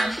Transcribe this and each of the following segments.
one.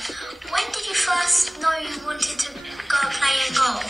When did you first know you wanted to go playing goal?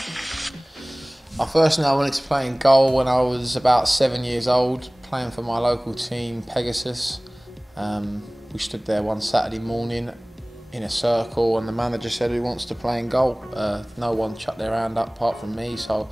I first knew I wanted to play in goal when I was about seven years old, playing for my local team, Pegasus. Um, we stood there one Saturday morning in a circle, and the manager said, "Who wants to play in goal?" Uh, no one chucked their hand up apart from me, so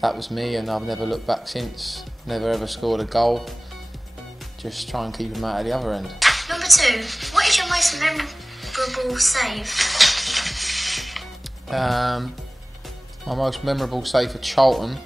that was me, and I've never looked back since. Never ever scored a goal. Just try and keep them out of the other end. Number two, what is your most memorable? Memorable save? Um, my most memorable save for Charlton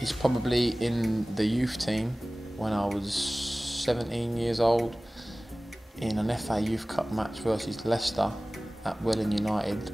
is probably in the youth team when I was 17 years old in an FA Youth Cup match versus Leicester at Welling United.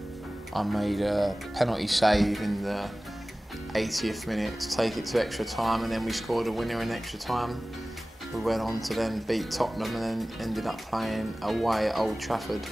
I made a penalty save in the 80th minute to take it to extra time, and then we scored a winner in extra time. We went on to then beat Tottenham and then ended up playing away at Old Trafford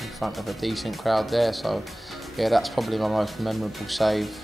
in front of a decent crowd there. So, yeah, that's probably my most memorable save.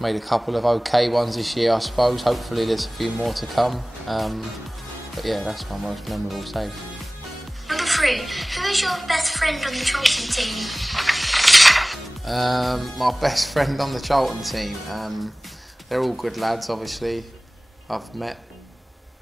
Made a couple of okay ones this year, I suppose. Hopefully, there's a few more to come. Um, but yeah, that's my most memorable save. Number three, who is your best friend on the Charlton team? Um, my best friend on the Charlton team. Um, they're all good lads, obviously. I've met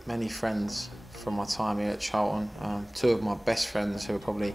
many friends from my time here at Charlton. Um, two of my best friends who are probably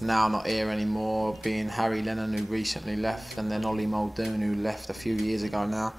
now not here anymore, being Harry Lennon, who recently left, and then Ollie Muldoon, who left a few years ago now.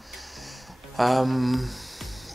Um,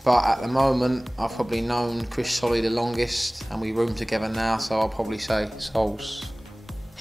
but at the moment, I've probably known Chris Solly the longest, and we room together now, so I'll probably say Souls.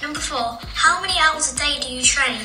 Number four, how many hours a day do you train?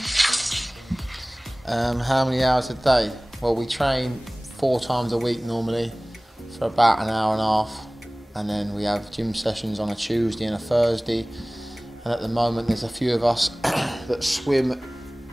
Um, how many hours a day? Well, we train four times a week normally for about an hour and a half, and then we have gym sessions on a Tuesday and a Thursday. And at the moment, there's a few of us that swim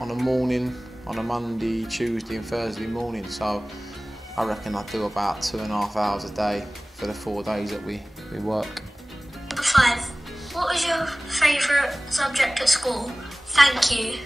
on a morning, on a Monday, Tuesday, and Thursday morning. So I reckon I do about two and a half hours a day for the four days that we, we work. Number five, what was your favourite subject at school? Thank you.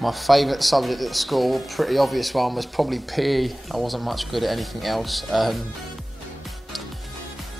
My favourite subject at school, pretty obvious one, was probably PE. I wasn't much good at anything else. Um,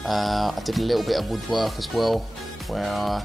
uh, I did a little bit of woodwork as well, where I,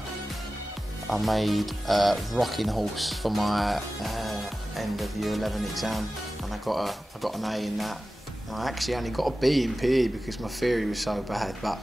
I made a rocking horse for my uh, end of year 11 exam, and I got a I got an A in that. And I actually only got a B in PE because my theory was so bad, but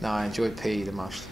no, I enjoyed PE the most.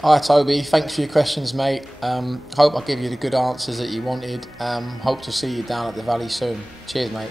Hi Toby, thanks for your questions, mate. Um, hope I give you the good answers that you wanted. Um, hope to see you down at the Valley soon. Cheers, mate.